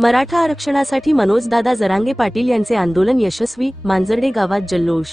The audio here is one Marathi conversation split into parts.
मराठा आरक्षणासाठी मनोजदादा जरांगे पाटील यांचे आंदोलन यशस्वी मांजर्डे गावात जल्लोष.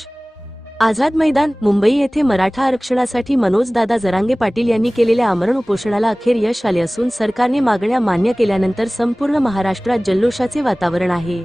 आझाद मैदान मुंबई येथे मराठा आरक्षणासाठी मनोजदादा जरांगे पाटील यांनी केलेल्या आमरण उपोषणाला अखेर यश आले असून सरकारने मागण्या मान्य केल्यानंतर संपूर्ण महाराष्ट्रात जल्लोषाचे वातावरण आहे.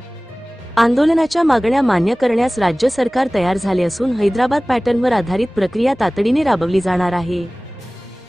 आंदोलनाच्या मागण्या मान्य करण्यास राज्य सरकार तयार झाले असून हैदराबाद पॅटर्नवर आधारित प्रक्रिया तातडीने राबवली जाणार आहे.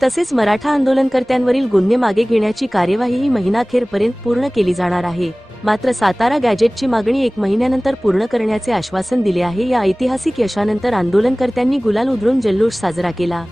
तसेच मराठा आंदोलनकर्त्यांवरील गुन्हे मागे घेण्याची कार्यवाहीही महिनाखेरपर्यंत पूर्ण केली जाणार आहे. मात्र सातारा गॅजेटची मागणी एक महिन्यानंतर पूर्ण करण्याचे आश्वासन दिले आहे. या ऐतिहासिक यशानंतर आंदोलनकर्त्यांनी गुलाल उधळून जल्लोष साजरा केला.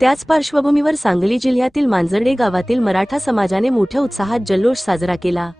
त्याच पार्श्वभूमीवर सांगली जिल्ह्यातील मांजर्डे गावातील मराठा समाजाने मोठ्या उत्साहात जल्लोष साजरा केला.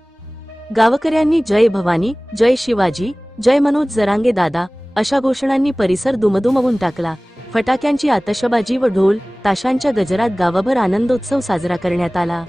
गावकऱ्यांनी जय भवानी जय शिवाजी जय मनोज जरांगे दादा अशा घोषणांनी परिसर दुमदुमवून टाकला. फटाक्यांची आतषबाजी व ढोल ताशांच्या गजरात गावभर आनंदोत्सव साजरा करण्यात आला.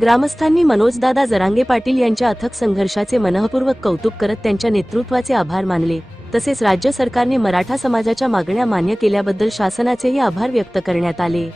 ग्रामस्थांनी मनोजदादा जरांगे पाटील यांच्या अथक संघर्षाचे मनःपूर्वक कौतुक करत त्यांच्या नेतृत्वाचे आभार मानले तसेच राज्य सरकारने मराठा समाजाच्या मागण्या मान्य केल्याबद्दल शासनाचेही आभार व्यक्त करण्यात आले.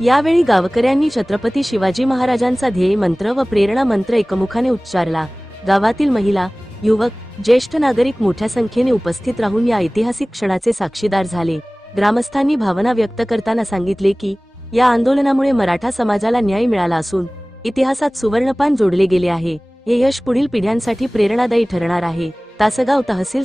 यावेळी गावकऱ्यांनी छत्रपती शिवाजी महाराजांचा ध्येय मंत्र व प्रेरणा मंत्र एकमुखाने उच्चारला. गावातील महिला युवक ज्येष्ठ नागरिक मोठ्या संख्येने उपस्थित राहून या ऐतिहासिक क्षणाचे साक्षीदार झाले. ग्रामस्थांनी भावना व्यक्त करताना सांगितले की या आंदोलनामुळे मराठा समाजाला न्याय मिळाला असून इतिहासात सुवर्णपान जोडले गेले आहे. हे यश पुढील पिढ्यांसाठी प्रेरणादायी ठरणार आहे. तासगाव तहसील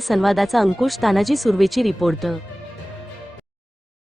संवादाचा अंकुश तानाजी सुर्वेची रिपोर्ट.